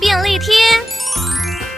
便利贴。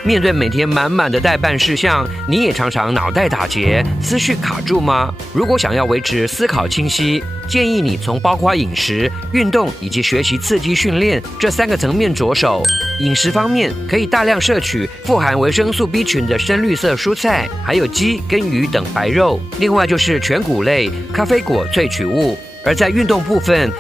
面对每天满满的待办事项，你也常常脑袋打结、思绪卡住吗？如果想要维持思考清晰，建议你从包括饮食、运动以及学习刺激训练这三个层面着手。饮食方面，可以大量摄取富含维生素 B 群的深绿色蔬菜，还有鸡跟鱼等白肉。另外就是全谷类、咖啡果萃取物。而在运动部分，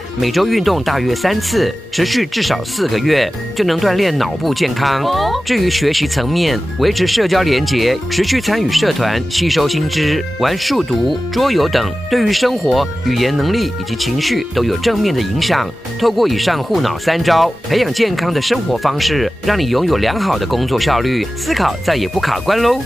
每周运动大约三次，持续至少四个月，就能锻炼脑部健康。至于学习层面，维持社交连结，持续参与社团，吸收新知，玩数独、桌游等，对于生活、语言能力以及情绪都有正面的影响。透过以上护脑三招，培养健康的生活方式，让你拥有良好的工作效率，思考再也不卡关喽。